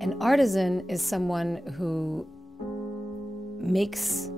An artisan is someone who makes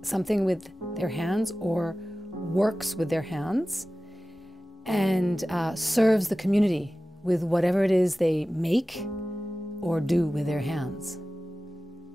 something with their hands or works with their hands and uh, serves the community with whatever it is they make or do with their hands.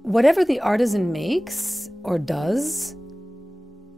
Whatever the artisan makes or does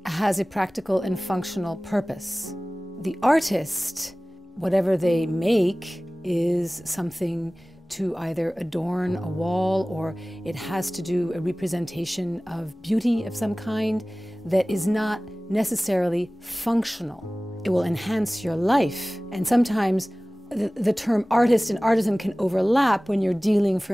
has a practical and functional purpose. The artist, whatever they make, is something to either adorn a wall or it has to do a representation of beauty of some kind that is not necessarily functional. It will enhance your life. And sometimes the, the term artist and artisan can overlap when you're dealing, for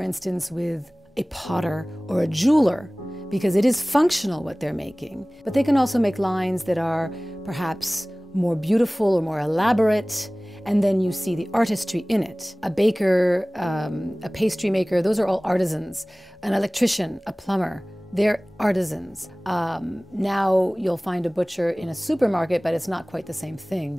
instance, with a potter or a jeweler because it is functional what they're making. But they can also make lines that are perhaps more beautiful or more elaborate, and then you see the artistry in it. A baker, um, a pastry maker, those are all artisans. An electrician, a plumber, they're artisans. Um, now you'll find a butcher in a supermarket, but it's not quite the same thing.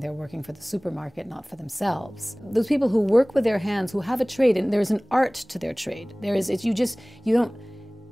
They're working for the supermarket, not for themselves. Those people who work with their hands, who have a trade, and there's an art to their trade. There is, it's, you just, you don't,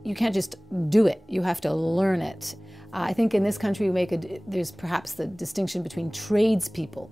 you can't just do it. You have to learn it. Uh, I think in this country we make a, there's perhaps the distinction between tradespeople,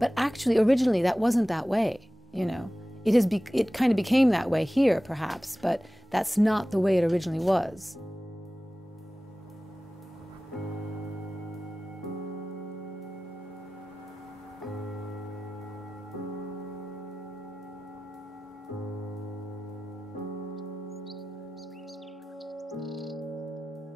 but actually originally that wasn't that way. You know, it has it kind of became that way here perhaps, but that's not the way it originally was.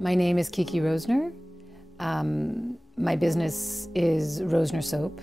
My name is Kiki Rosner. Um, my business is Rosner Soap,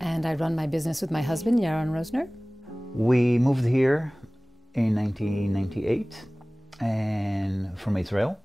and I run my business with my husband, Yaron Rosner. We moved here in 1998 and from Israel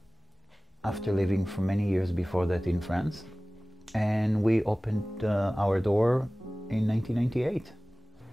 after living for many years before that in France. And we opened uh, our door in 1998.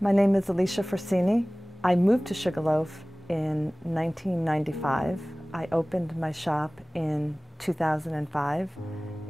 My name is Alicia Forsini. I moved to Sugarloaf in 1995 I opened my shop in 2005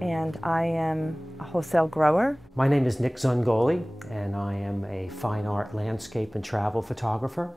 and I am a wholesale grower. My name is Nick Zungoli and I am a fine art landscape and travel photographer.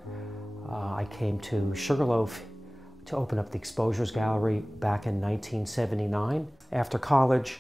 Uh, I came to Sugarloaf to open up the Exposures Gallery back in 1979. After college,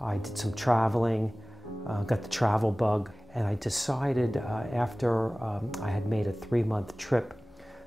I did some traveling, uh, got the travel bug, and I decided uh, after um, I had made a three month trip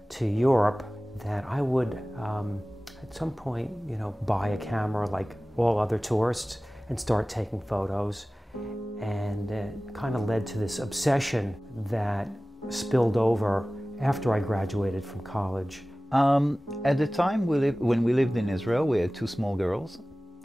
to Europe that I would, um, at some point, you know, buy a camera like all other tourists and start taking photos. And it kind of led to this obsession that spilled over after I graduated from college. Um, at the time we lived, when we lived in Israel, we had two small girls,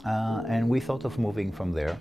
uh, and we thought of moving from there.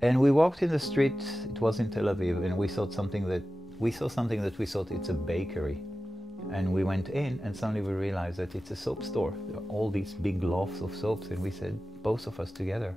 And we walked in the street. It was in Tel Aviv, and we saw something that we saw something that we thought it's a bakery. And we went in, and suddenly we realized that it's a soap store. There are all these big lofts of soaps, and we said, both of us together,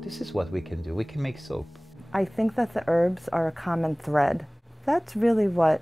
this is what we can do. We can make soap. I think that the herbs are a common thread. That's really what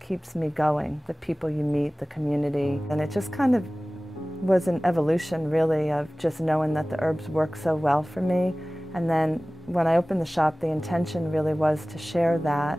keeps me going the people you meet, the community. And it just kind of was an evolution, really, of just knowing that the herbs work so well for me. And then when I opened the shop, the intention really was to share that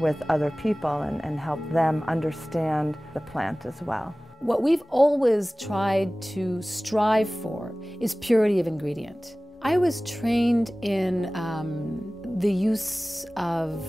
with other people and, and help them understand the plant as well. What we've always tried to strive for is purity of ingredient. I was trained in um, the use of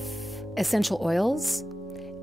essential oils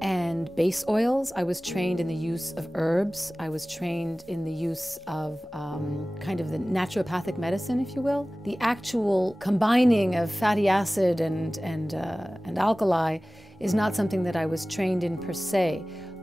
and base oils. I was trained in the use of herbs. I was trained in the use of um, kind of the naturopathic medicine, if you will. The actual combining of fatty acid and, and, uh, and alkali is not something that I was trained in per se,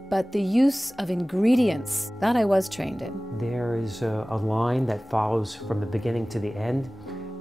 but the use of ingredients, that I was trained in. There is a, a line that follows from the beginning to the end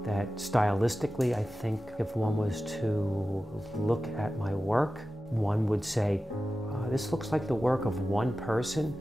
that stylistically, I think if one was to look at my work, one would say, uh, this looks like the work of one person,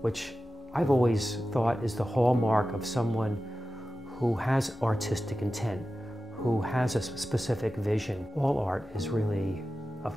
which I've always thought is the hallmark of someone who has artistic intent, who has a specific vision. All art is really a,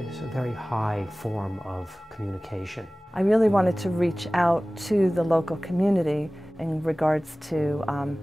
is a very high form of communication. I really wanted to reach out to the local community in regards to um,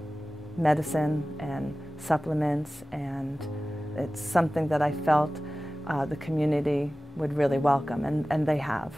medicine and supplements and it's something that I felt uh, the community would really welcome and, and they have.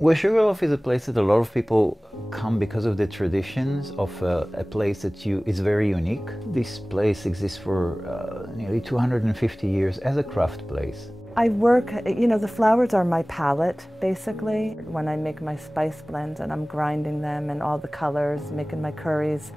Well, Sugarloaf is a place that a lot of people come because of the traditions of uh, a place that you is very unique. This place exists for uh, nearly 250 years as a craft place. I work, you know, the flowers are my palette, basically. When I make my spice blends and I'm grinding them and all the colors, making my curries,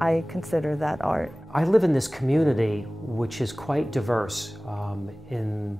I consider that art. I live in this community which is quite diverse um, in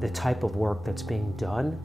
the type of work that's being done.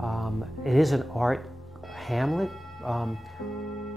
Um, it is an art hamlet, um,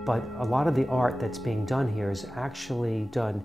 but a lot of the art that's being done here is actually done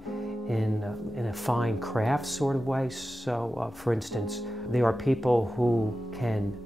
in, uh, in a fine craft sort of way. So, uh, for instance, there are people who can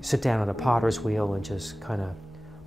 sit down on a potter's wheel and just kind of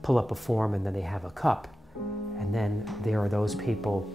pull up a form and then they have a cup. And then there are those people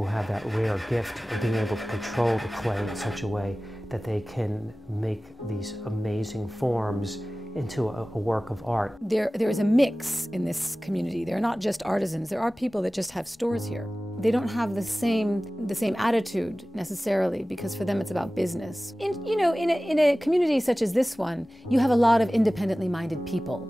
who have that rare gift of being able to control the clay in such a way that they can make these amazing forms into a, a, work of art. There, there is a mix in this community. They're not just artisans. There are people that just have stores here. They don't have the same, the same attitude necessarily because for them it's about business. In, you know, in a, in a community such as this one, you have a lot of independently minded people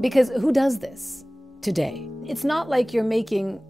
because who does this today? It's not like you're making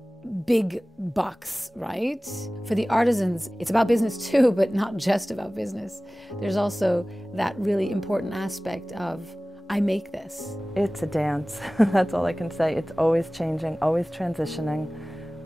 big bucks, right? For the artisans, it's about business too, but not just about business. There's also that really important aspect of I make this. It's a dance. That's all I can say. It's always changing, always transitioning.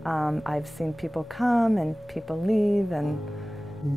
Um, I've seen people come and people leave and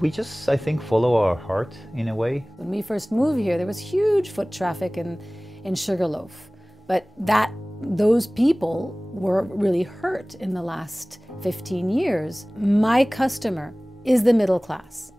we just I think follow our heart in a way. When we first moved here there was huge foot traffic in in Sugarloaf. But that those people were really hurt in the last 15 years. My customer is the middle class.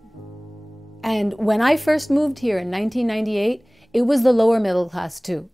And when I first moved here in 1998, it was the lower middle class too.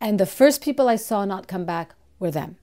And the first people I saw not come back were them.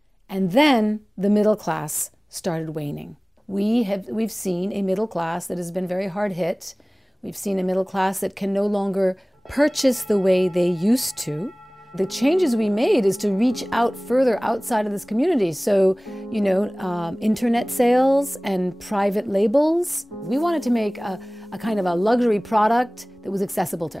And then the middle class started waning. We have we've seen a middle class that has been very hard hit. We've seen a middle class that can no longer purchase the way they used to. The changes we made is to reach out further outside of this community. So, you know, um, internet sales and private labels. We wanted to make a, a kind of a luxury product that was accessible to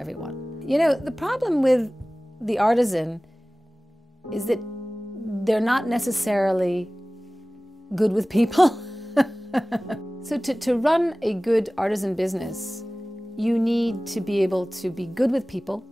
everyone. You know, the problem with the artisan is that they're not necessarily good with people. so, to, to run a good artisan business, you need to be able to be good with people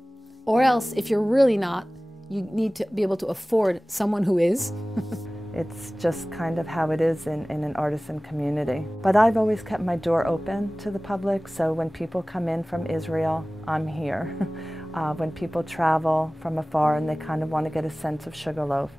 or else, if you're really not, you need to be able to afford someone who is. it's just kind of how it is in, in an artisan community. But I've always kept my door open to the public, so when people come in from Israel, I'm here. uh, when people travel from afar and they kind of want to get a sense of Sugarloaf,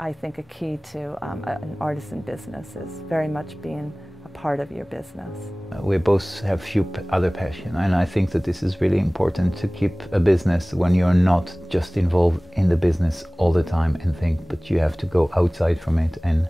I think a key to um, an artisan business is very much being part of your business. Uh, we both have few other passions, and I think that this is really important to keep a business when you're not just involved in the business all the time and think, but you have to go outside from it and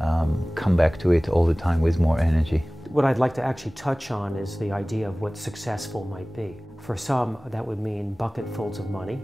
um, come back to it all the time with more energy. What I'd like to actually touch on is the idea of what successful might be. For some, that would mean bucketfuls of money.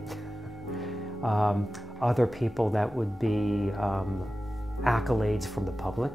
um, other people, that would be um, accolades from the public.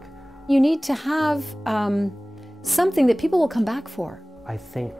You need to have um, something that people will come back for. I think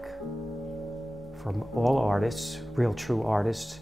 from all artists, real true artists,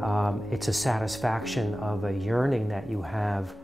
um, it's a satisfaction of a yearning that you have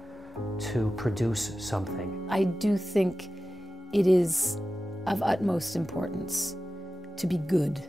to produce something. I do think it is of utmost importance to be good.